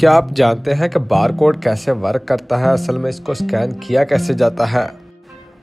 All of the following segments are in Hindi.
क्या आप जानते हैं कि बार कोड कैसे वर्क करता है? असल में इसको स्कैन किया कैसे जाता है?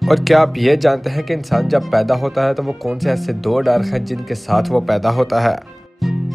और क्या आप ये जानते हैं कि इंसान जब पैदा होता है तो वो कौन से ऐसे दो डर हैं जिनके साथ वो पैदा होता है?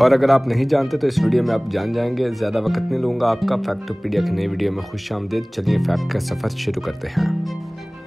और अगर आप नहीं जानते तो इस वीडियो में आप जान जाएँगे, ज़्यादा वक्त नहीं लूँगा आपका फैक्टोपीडिया की नई वीडियो में खुश आमदेद। चलिए फैक्ट का सफ़र शुरू करते हैं।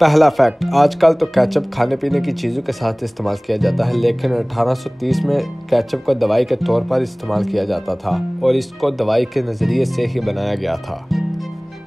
पहला फैक्ट, आजकल तो कैचअप खाने पीने की चीज़ों के साथ इस्तेमाल किया जाता है, लेकिन 1830 में कैचअप को दवाई के तौर पर इस्तेमाल किया जाता था और इसको दवाई के नज़रिए से ही बनाया गया था।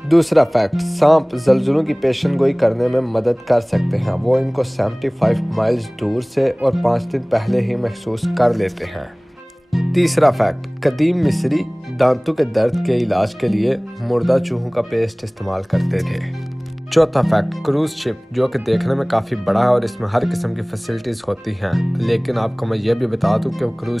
दूसरा फैक्ट, सांप जलजुलों की पेशन गोई करने में मदद कर सकते हैं। वो इनको 75 माइल्स दूर से और पाँच दिन पहले ही महसूस कर लेते हैं। तीसरा फैक्ट, कदीम मिस्री दांतों के दर्द के इलाज के लिए मुर्दा चूहों का पेस्ट इस्तेमाल करते थे। चौथा फैक्ट क्रूज शिप जो कि देखने में काफ़ी बड़ा है और इसमें हर किस्म की फैसिलिटीज़ होती हैं। लेकिन आपको मैं ये भी बता दूँ कि क्रूज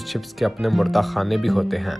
शिप्स के अपने मुर्दा खाने भी होते हैं।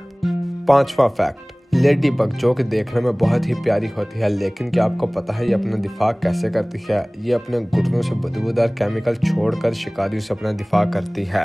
पांचवा फैक्ट लेडी बग जो कि देखने में बहुत ही प्यारी होती है, लेकिन क्या आपको पता है ये अपना दिफा कैसे करती है? ये अपने घुटनों से बदबूदार केमिकल छोड़कर, शिकारियों से अपना दिफा करती है।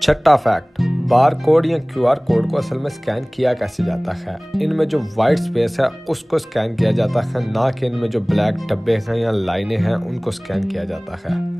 छठा फैक्ट बार कोड या क्यू आर कोड को असल में स्कैन किया कैसे जाता है? इनमें जो वाइट स्पेस है, उसको स्कैन किया जाता है, ना कि इनमें जो ब्लैक डब्बे हैं या लाइनें हैं, उनको स्कैन किया जाता है।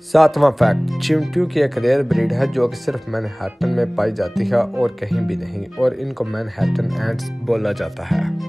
सातवां फैक्ट चिमटियों की एक रेयर ब्रीड है जो कि सिर्फ़ मैनहट्टन में पाई जाती है और कहीं भी नहीं, और इनको मैनहट्टन एंड्स बोला जाता है।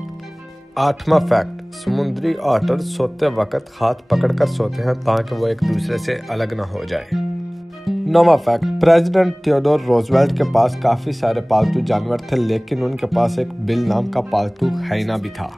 आठवां फैक्ट समुद्री ऑटर सोते वक्त हाथ पकड़कर सोते हैं ताकि वो एक दूसरे से अलग ना हो जाए। नौवा फैक्ट, प्रेसिडेंट थियोडोर रोजवेल्ट के पास काफ़ी सारे पालतू जानवर थे, लेकिन उनके पास एक बिल नाम का पालतू हैना भी था।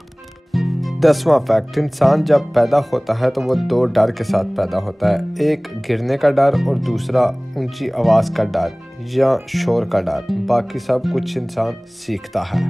दसवां फैक्ट, इंसान जब पैदा होता है तो वो दो डर के साथ पैदा होता है, एक गिरने का डर और दूसरा ऊँची आवाज़ का डर या शोर का डर, बाकी सब कुछ इंसान सीखता है।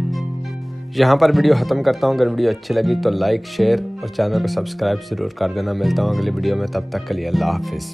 यहाँ पर वीडियो ख़त्म करता हूँ, अगर वीडियो अच्छी लगी तो लाइक, शेयर और चैनल को सब्सक्राइब ज़रूर कर देना। मिलता हूँ अगली वीडियो में, तब तक के लिए अल्लाह हाफिज़।